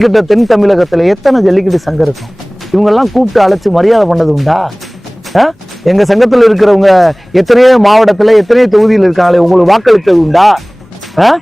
கிட்ட தென் தமிழகத்தில் எத்தனை ஜல்லிக்கட்டு சங்கம் இருக்கும்? இவங்கெல்லாம் கூப்பிட்டு அழைச்சி மரியாதை பண்ணது உண்டா? ஆ? சங்கத்தில் இருக்கிறவங்க எத்தனையோ மாவட்டத்தில் எத்தனையோ தொகுதியில் இருக்காங்களே உங்களுக்கு வாக்களித்தது உண்டா? ஆ?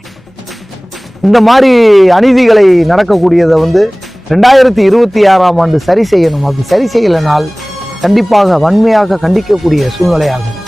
இந்த மாதிரி அநீதிகளை நடக்கக்கூடியதை வந்து ரெண்டாயிரத்தி இருபத்தி ஆறாம் ஆண்டு சரி செய்யணும். அப்படி சரி செய்யலைனால் கண்டிப்பாக வன்மையாக கண்டிக்கக்கூடிய சூழ்நிலையாகும்.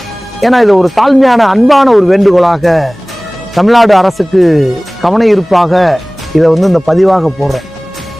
ஏன்னா இது ஒரு தாழ்மையான அன்பான ஒரு வேண்டுகோளாக தமிழ்நாடு அரசுக்கு கவன இருப்பாக இதை வந்து இந்த பதிவாக போடுறேன்.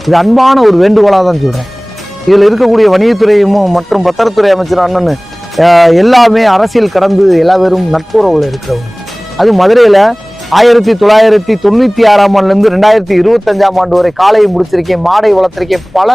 இது அன்பான ஒரு வேண்டுகோளாக தான் சொல்கிறேன் இதில் இருக்கக்கூடிய வணிகத்துறையும் மற்றும் பத்திரத்துறை அமைச்சர் அண்ணன் எல்லாமே அரசியல் கடந்து எல்லா பேரும் நட்புறவில் இருக்கிறவங்க. அது மதுரையில் ஆயிரத்தி தொள்ளாயிரத்தி தொண்ணூற்றி ஆறாம் ஆண்டுலேருந்து ரெண்டாயிரத்தி இருபத்தஞ்சாம் ஆண்டு வரை காலையை முடிச்சிருக்கேன் மாடை வளர்த்துருக்கேன் பல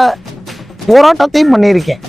போராட்டத்தையும் பண்ணியிருக்கேன்.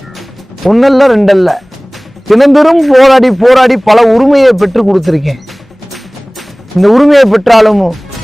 ஒன்னல்ல ரெண்டல்ல. தினந்தோறும் போராடி போராடி பல உரிமையை பெற்று கொடுத்துருக்கேன். இந்த உரிமையை பெற்றாலும்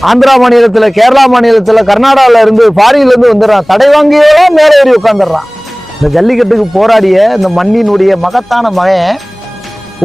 ஆந்திரா மாநிலத்தில் கேரளா மாநிலத்தில் கர்நாடகாவில் இருந்து ஃபாரின்லேருந்து வந்துடுறான். தடை வாங்கியோ மேலே ஏறி உட்காந்துடுறான் இந்த ஜல்லிக்கட்டுக்கு போராடிய இந்த மண்ணினுடைய மகத்தான மகன்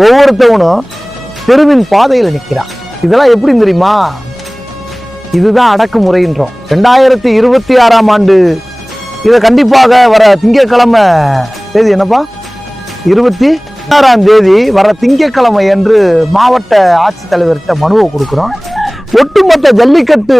ஒவ்வொருத்தவனும் தெருவின் பாதையில் நிற்கிறான் இதெல்லாம் எப்படி தெரியுமா? இதுதான் அடக்குமுறைன்றோம். ரெண்டாயிரத்தி இருபத்தி ஆறாம் ஆண்டு இதை கண்டிப்பாக வர திங்கட்கிழமை தேதி என்னப்பா? இருபத்தி பதினாறாம் தேதி வர திங்கட்கிழமை என்று மாவட்ட ஆட்சித்தலைவர்கிட்ட மனுவை கொடுக்குறோம். ஒட்டுமொத்த ஜல்லிக்கட்டு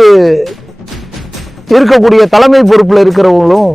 இருக்கக்கூடிய தலைமை பொறுப்பில் இருக்கிறவங்களும்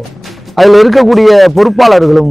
அதில் இருக்கக்கூடிய பொறுப்பாளர்களும்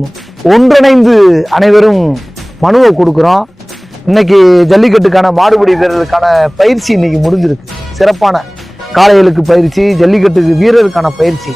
ஒன்றிணைந்து அனைவரும் மனுவை கொடுக்குறோம். இன்னைக்கு ஜல்லிக்கட்டுக்கான மாடுபிடி வீரர்களுக்கான பயிற்சி இன்னைக்கு முடிஞ்சிருக்கு. சிறப்பான காளைகளுக்கு பயிற்சி ஜல்லிக்கட்டுக்கு வீரருக்கான பயிற்சி.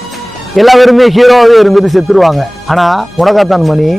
எல்லாருமே ஹீரோவாகவே இருந்துட்டு செத்துருவாங்க. ஆனால் முடக்காத்தான் மணி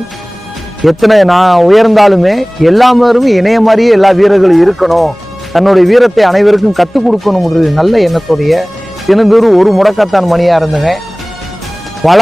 எத்தனை நான் உயர்ந்தாலுமே எல்லாமே இணைய மாதிரியே எல்லா வீரர்களும் இருக்கணும். தன்னுடைய வீரத்தை அனைவருக்கும் கற்றுக் கொடுக்கணும்ன்றது நல்ல எண்ணத்துடைய தினந்தோறும் ஒரு முடக்கத்தான் மணியாக இருந்தவன். பல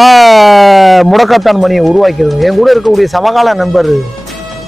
முடக்கத்தான் மணியை உருவாக்கியிருந்தேன் என் கூட இருக்கக்கூடிய சமகால நண்பர்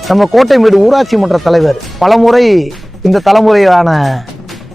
நம்ம கோட்டைமேடு ஊராட்சி மன்ற தலைவர் பலமுறை இந்த தலைமுறையான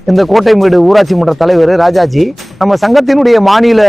இந்த கோட்டைமேடு ஊராட்சி மன்ற தலைவர் ராஜாஜி நம்ம சங்கத்தினுடைய மாநில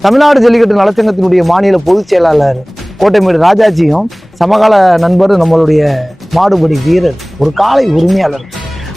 தமிழ்நாடு ஜல்லிக்கட்டு நலச்சங்கத்தினுடைய மாநில பொதுச் செயலாளர் கோட்டைமேடு ராஜாஜியும் சமகால நண்பர் நம்மளுடைய மாடுபடி வீரர் ஒரு காலை உரிமையாளர்.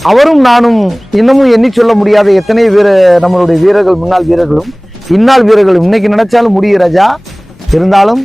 அவரும் நானும் இன்னமும் எண்ணி சொல்ல முடியாத எத்தனை வீர நம்மளுடைய வீரர்கள் முன்னாள் வீரர்களும் இந்நாள் வீரர்களும் இன்னைக்கு நினைச்சாலும் முடியும் ராஜா. இருந்தாலும்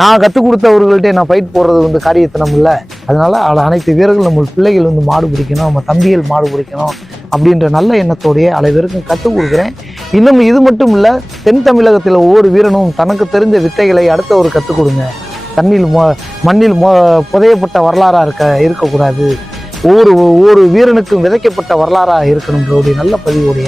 நான் கற்றுக் கொடுத்தவர்கள்ட்டே நான் ஃபைட் போடுறது வந்து காரியத்தனம் இல்லை அதனால அவ- அனைத்து வீரர்கள் நம்ம பிள்ளைகள் வந்து மாடு பிடிக்கணும் நம்ம தம்பிகள் மாடு பிடிக்கணும் அப்படின்ற நல்ல எண்ணத்தோடைய அனைவருக்கும் கற்றுக் கொடுக்குறேன். இன்னும் இது மட்டும் இல்லை தென் தமிழகத்தில் ஒவ்வொரு வீரனும் தனக்கு தெரிந்த வித்தைகளை அடுத்தவர் கற்றுக் கொடுங்க. தண்ணில் மொ மண்ணில் மொ புதையப்பட்ட வரலாறாக இருக்க இருக்கக்கூடாது. ஒவ்வொரு ஒவ்வொரு வீரனுக்கும் விதைக்கப்பட்ட வரலாறாக இருக்கணுன்றவுடைய நல்ல பதிவுடைய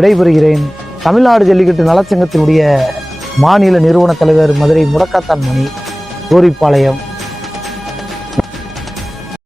விடைபெறுகிறேன். தமிழ்நாடு ஜல்லிக்கட்டு நலச்சங்கத்தினுடைய மாநில நிறுவன தலைவர் மதுரை முடக்காத்தான் மணி கோரிப்பாளையம்.